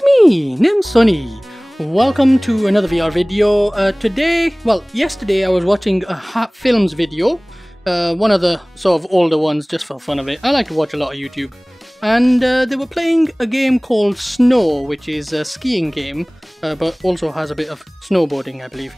It's me, Nim Sunny. Welcome to another VR video. Uh, today, well, yesterday I was watching a Hat Films video, uh, one of the sort of older ones just for fun of it. I like to watch a lot of YouTube. And uh, they were playing a game called Snow, which is a skiing game, uh, but also has a bit of snowboarding, I believe.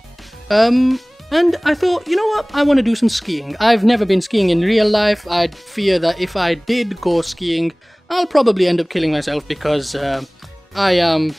Um, and I thought, you know what, I want to do some skiing. I've never been skiing in real life. I'd fear that if I did go skiing, I'll probably end up killing myself because uh, I am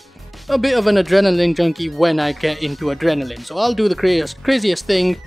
a bit of an adrenaline junkie when I get into adrenaline. So I'll do the craziest, craziest thing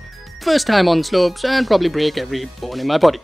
first time on slopes and probably break every bone in my body.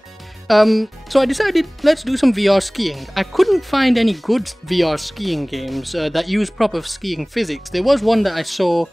Um, so I decided let's do some VR skiing. I couldn't find any good VR skiing games uh, that use proper skiing physics. There was one that I saw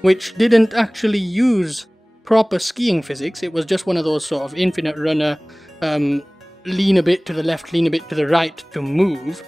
which didn't actually use proper skiing physics. It was just one of those sort of infinite runner, um, lean a bit to the left, lean a bit to the right to move.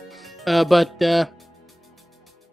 Uh, but uh,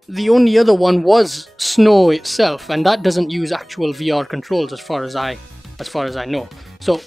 the only other one was Snow itself, and that doesn't use actual VR controls as far as I, as far as I know. So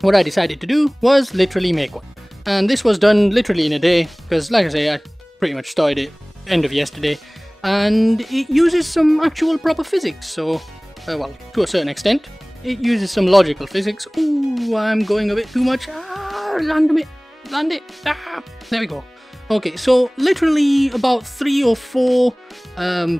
what I decided to do was literally make one. And this was done literally in a day, because like I say, I pretty much started it end of yesterday, and it uses some actual proper physics, so, uh, well, to a certain extent. It uses some logical physics. Ooh, I'm going a bit too much. Ah, land it, land it. Ah, there we go. Okay, so literally about three or four um,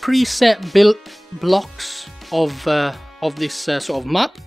preset built blocks of uh, of this uh, sort of map.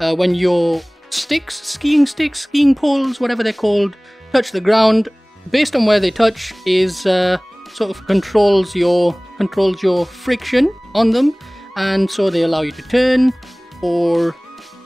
Uh, when your sticks, skiing sticks, skiing poles, whatever they're called, touch the ground, based on where they touch, is uh, sort of controls your controls your friction on them, and so they allow you to turn or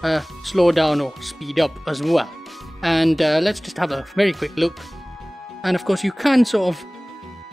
uh, slow down or speed up as well. And uh, let's just have a very quick look and of course you can sort of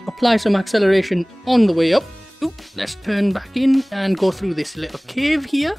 apply some acceleration on the way up. Ooh, let's turn back in and go through this little cave here.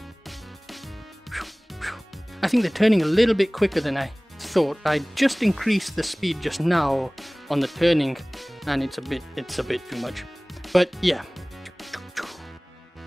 I think they're turning a little bit quicker than I thought. I just increased the speed just now on the turning and it's a bit it's a bit too much. But yeah.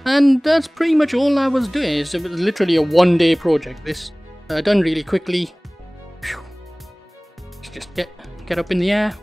And that's pretty much all I was doing. It's literally a one day project this. Uh, done really quickly. Let's just get Get up in the air.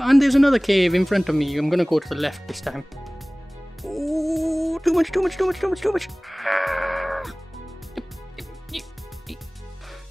And there's another cave in front of me. I'm gonna go to the left this time. Ooh, too much, too much, too much, too much, too much.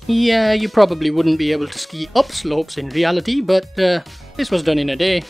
Yeah, you probably wouldn't be able to ski up slopes in reality, but uh, this was done in a day.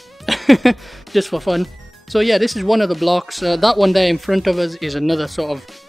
Just for fun. So yeah, this is one of the blocks. Uh, that one there in front of us is another sort of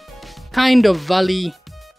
kind of valley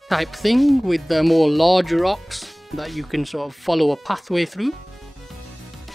type thing with the more larger rocks that you can sort of follow a pathway through.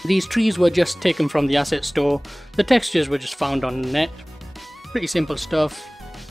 These trees were just taken from the asset store, the textures were just found on the net. Pretty simple stuff.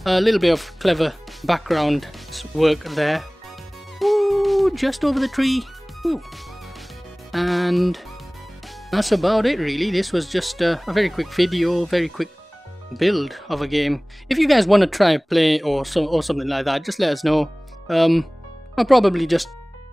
A little bit of clever background work there. Ooh, just over the tree. Ooh. And that's about it really. This was just a, a, very quick video, very quick build of a game. If you guys want to try play or so or something like that, just let us know. Um, I'll probably just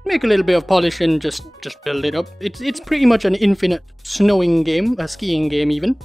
make a little bit of polish and just just build it up. It's it's pretty much an infinite snowing game, a skiing game even.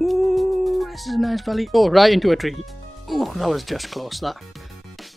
Ooh, this is a nice valley. Oh, right into a tree. Ooh, that was just close. That.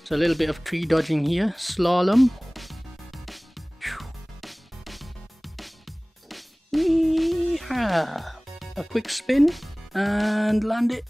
So a little bit of tree dodging here. Slalom. A quick spin and land it.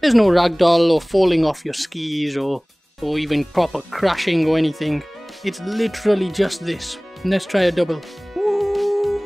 There's no ragdoll or falling off your skis or or even proper crashing or anything. It's literally just this. Let's try a double. Ooh,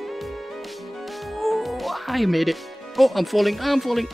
I made it. Oh, I'm falling, I'm falling.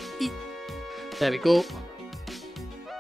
There we go.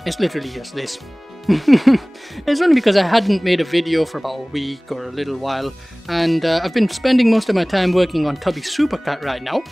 It's literally just this. it's only because I hadn't made a video for about a week or a little while, and uh, I've been spending most of my time working on Tubby Supercat right now,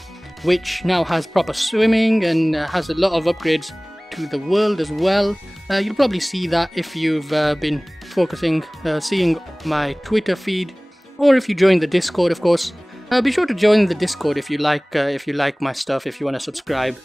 which now has proper swimming and uh, has a lot of upgrades to the world as well. Uh, you'll probably see that if you've uh, been focusing, uh, seeing my Twitter feed, or if you join the Discord, of course. Uh, be sure to join the Discord if you like. Uh, if you like my stuff, if you want to subscribe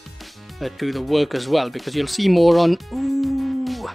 uh, to the work as well, because you'll see more on. Ooh,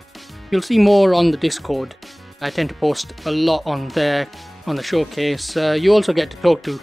you'll see more on the Discord. I tend to post a lot on there on the showcase. you also get to talk to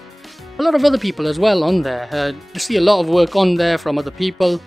a lot of other people as well on there. you see a lot of work on there from other people.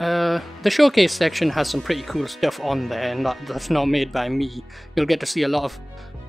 Uh, the showcase section has some pretty cool stuff on there, and that, that's not made by me. You'll get to see a lot of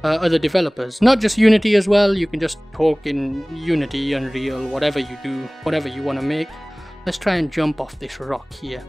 uh, other developers. Not just Unity as well, you can just talk in Unity, Unreal, whatever you do, whatever you want to make. Let's try and jump off this rock here.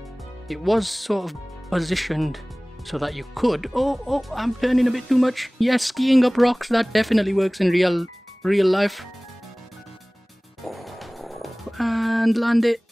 It was sort of positioned so that you could. Oh, oh, I'm turning a bit too much. Yes, skiing up rocks, that definitely works in real, real life. And land it.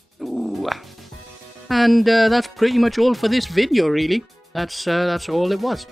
And uh, that's pretty much all for this video, really. That's uh, that's all it was.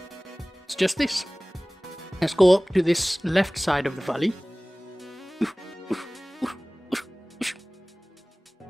It's just this. Let's go up to this left side of the valley.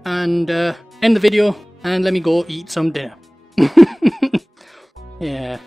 And uh, end the video and let me go eat some dinner. yeah,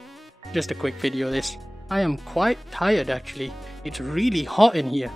just a quick video this. I am quite tired actually. It's really hot in here.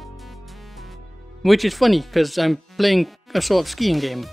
Which is funny because I'm playing a sort of skiing game.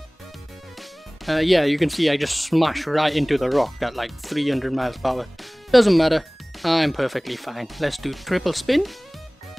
Uh, yeah, you can see I just smash right into the rock at like 300 miles per hour. Doesn't matter. I'm perfectly fine. Let's do triple spin.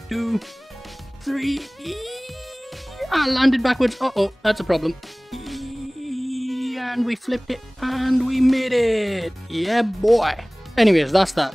Two, three. I landed backwards. Uh oh, that's a problem. And we flipped it and we made it. Yeah, boy. Anyways, that's that.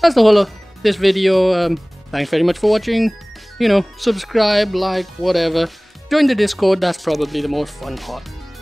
That's the whole of this video. Um, thanks very much for watching. You know, subscribe, like, whatever. Join the Discord, that's probably the most fun part.